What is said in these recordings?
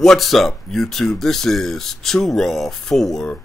What's up, YouTube? This is Too Raw for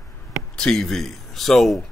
TV. So,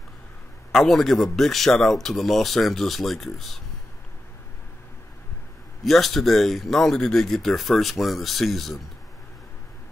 I want to give a big shout out to the Los Angeles Lakers. Yesterday, not only did they get their first win of the season,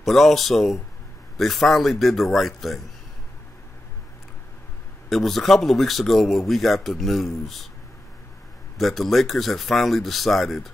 but also they finally did the right thing. It was a couple of weeks ago when we got the news that the Lakers had finally decided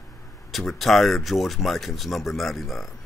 to retire George Mikan's number 99.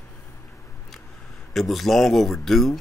It was long overdue.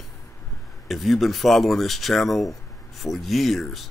If you've been following this channel for years,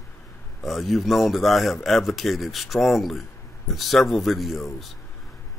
uh, you've known that I have advocated strongly in several videos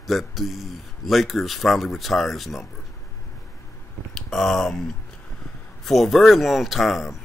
that the Lakers finally retire his number. Um, for a very long time,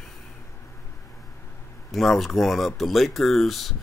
when I was growing up, the Lakers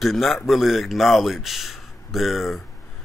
did not really acknowledge their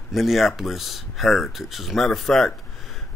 Minneapolis heritage. As a matter of fact,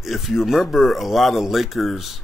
if you remember a lot of Lakers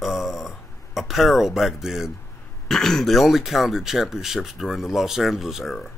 uh, apparel back then, they only counted championships during the Los Angeles era.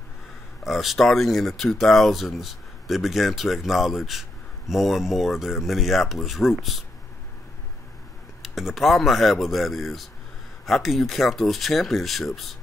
Uh, starting in the 2000s, they began to acknowledge more and more their Minneapolis roots. And the problem I have with that is, how can you count those championships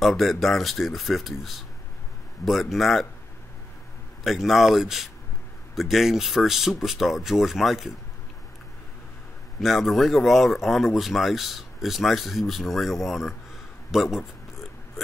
of that dynasty in the 50s, but not acknowledge the game's first superstar, George Mikan. Now, the Ring of Honor was nice. It's nice that he was in the Ring of Honor, but with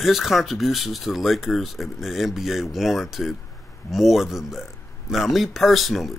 his contributions to the Lakers and the NBA warranted more than that. Now, me personally,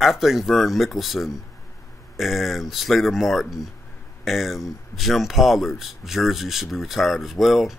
I think Vern Mikkelsen and Slater Martin and Jim Pollard's jersey should be retired as well.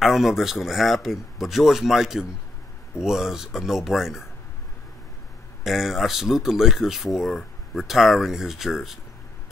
I don't know if that's going to happen, but George Mikan was a no-brainer. And I salute the Lakers for retiring his jersey.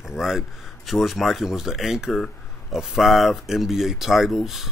All right. George Mikan was the anchor of five NBA titles,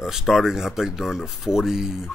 uh, starting, I think, during the 40,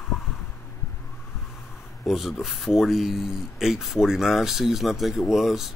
was it the 48 49 season, I think it was.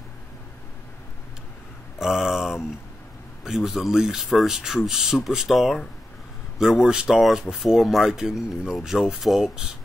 Um, he was the league's first true superstar. There were stars before Mikan, you know, Joe Fulks,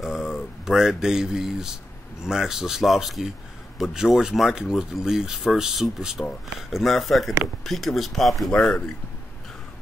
uh, Brad Davies, Max Zaslofsky, but George Mikan was the league's first superstar. As a matter of fact, at the peak of his popularity,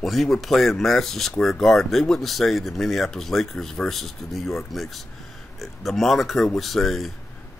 when he would play in Madison Square Garden, they wouldn't say the Minneapolis Lakers versus the New York Knicks. The moniker would say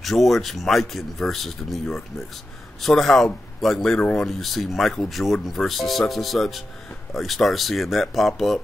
George Mikan versus the New York Knicks. Sort of how, like later on, you see Michael Jordan versus such and such. Uh, you start seeing that pop up.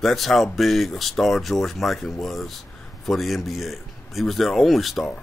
That's how big a star George Mikan was for the NBA. He was their only star.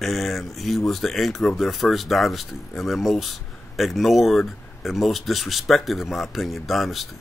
And he was the anchor of their first dynasty and their most ignored and most disrespected, in my opinion, dynasty.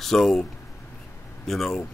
So, you know,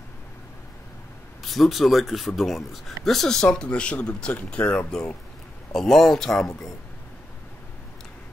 salute to the Lakers for doing this. This is something that should have been taken care of, though, a long time ago.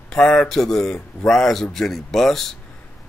Prior to the rise of Jeanie Buss,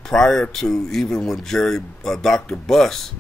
prior to even when Jerry, uh, Dr. Buss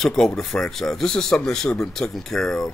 took over the franchise. This is something that should have been taken care of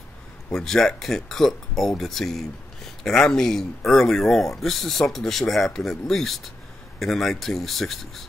when Jack Kent Cooke owned the team. And I mean earlier on. This is something that should have happened at least in the 1960s.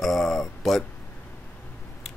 Uh, but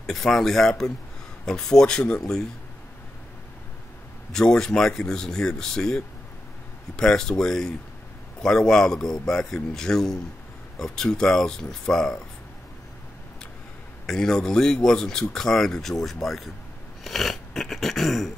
it finally happened. Unfortunately, George Mikan isn't here to see it. He passed away quite a while ago, back in June of 2005. And you know, the league wasn't too kind to George Mikan.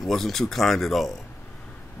wasn't too kind at all.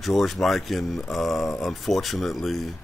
George Mikan, uh, unfortunately,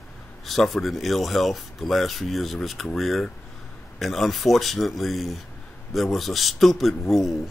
suffered in ill health the last few years of his career. And unfortunately, there was a stupid rule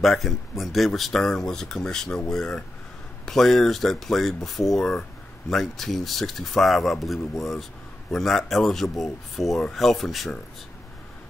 back in when David Stern was a commissioner where players that played before 1965, I believe it was, were not eligible for health insurance.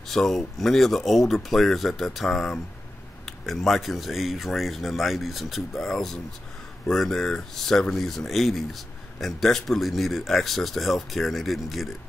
So many of the older players at that time, in Mikan's age range in the 90s and 2000s, were in their 70s and 80s and desperately needed access to health care and they didn't get it.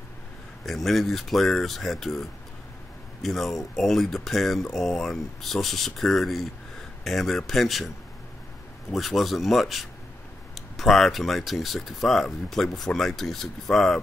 And many of these players had to, you know, only depend on Social Security and their pension, which wasn't much prior to 1965. If you played before 1965,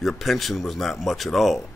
your pension was not much at all.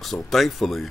So thankfully,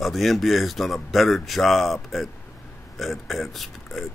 uh, the NBA has done a better job at, at, at, at,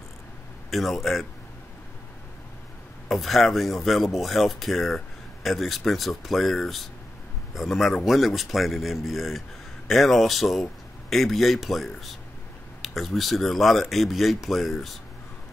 you know, at of having available health care at the expense of players, uh, no matter when they was playing in the NBA, and also ABA players. As we see, there are a lot of ABA players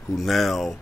who now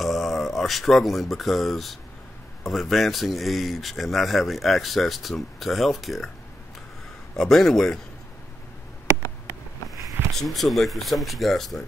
uh, are struggling because of advancing age and not having access to, to health care. Uh, but anyway, salute to Lakers. Tell me what you guys think.